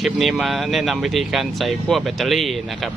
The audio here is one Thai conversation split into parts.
คลิปนี้มาแนะนำวิธีการใส่ขั้วแบตเตอรี่นะครับ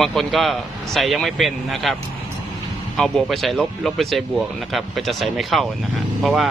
บางคนก็ใส่ยังไม่เป็นนะครับ เอาบวกไปใส่ลบลบไปใส่บวกนะครับ ก็จะใส่ไม่เข้านะฮะเพราะว่า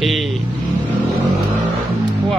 ที่ขั้ว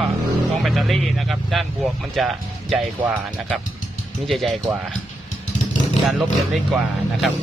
ของแบตเตอรี่นะครับ ด้านบวกมันจะใหญ่กว่านะครับนี่จะใหญ่กว่า ด้านลบจะเล็กกว่านะครับ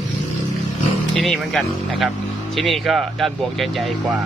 ที่นี่เหมือนกันนะครับ ที่นี่ก็ด้านบวกจะใหญ่กว่า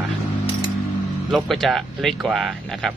ลบก็จะเล็กกว่านะครับ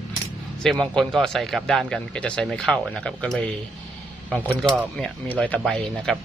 ซึ่งบางคนก็ใส่กลับด้านกันก็จะใส่ไม่เข้านะครับ ก็เลยบางคนก็เนี่ยมีรอยตะไบนะครับ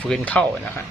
ฟืนเข้านะฮะ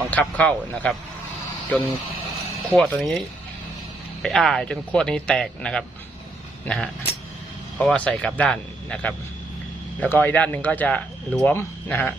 บังคับเข้านะครับ จนขั้วตัวนี้ ไปอ้ายจนขั้วนี้แตกนะครับนะฮะเพราะว่าใส่กลับด้านนะครับ แล้วก็อีกด้านหนึ่งก็จะหลวมนะฮะ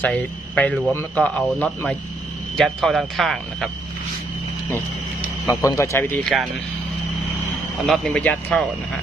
ใส่ไปหลวมแล้วก็เอาน็อตมายัดเข้าด้านข้างนะครับนี่บางคนก็ใช้วิธีการ เอาน็อตนี้ไปยัดเข้านะฮะ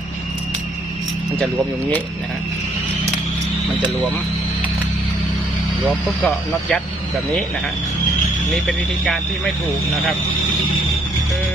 มันจะรวมอยู่นี้นะฮะ มันจะรวม รวมปุ๊บก็น็อตยัดแบบนี้นะฮะ นี่เป็นวิธีการที่ไม่ถูกนะครับ คือ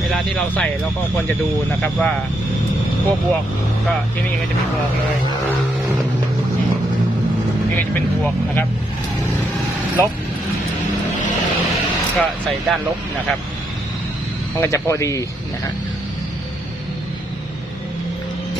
เวลาที่เราใส่เราก็ควรจะดูนะครับว่าพวกบวกก็ที่นี่ก็จะเป็นบวกเลยนี่ก็จะเป็นบวกนะครับ ลบ ก็ใส่ด้านลบนะครับ มันก็จะพอดีนะฮะ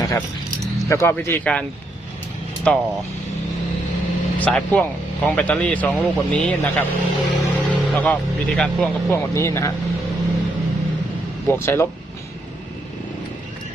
นะครับ แล้วก็วิธีการต่อสายพ่วงของแบตเตอรี่สองลูกแบบนี้นะครับ แล้วก็วิธีการพ่วงกับพ่วงแบบนี้นะฮะบวกใส่ลบ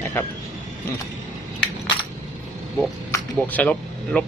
นะครับบวกบวกใส่ลบลบ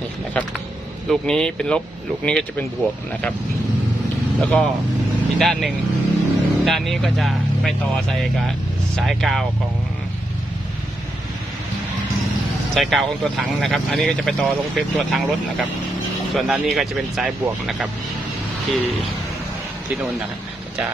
นี่นะครับ ลูกนี้เป็นลบ ลูกนี้ก็จะเป็นบวกนะครับ แล้วก็อีกด้านหนึ่งด้านนี้ก็จะไปต่อใส่กับสายกาวของ สายกาวของตัวถังนะครับ อันนี้ก็จะไปต่อลงเป็นตัวถังรถนะครับ ส่วนด้านนี้ก็จะเป็นสายบวกนะครับ ที่ที่นู่นนะครับจะ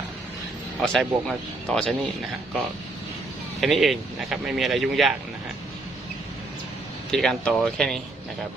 เอาสายบวกมาต่อสายนี้นะฮะก็แค่นี้เองนะครับ ไม่มีอะไรยุ่งยากนะฮะที่การต่อแค่นี้นะครับ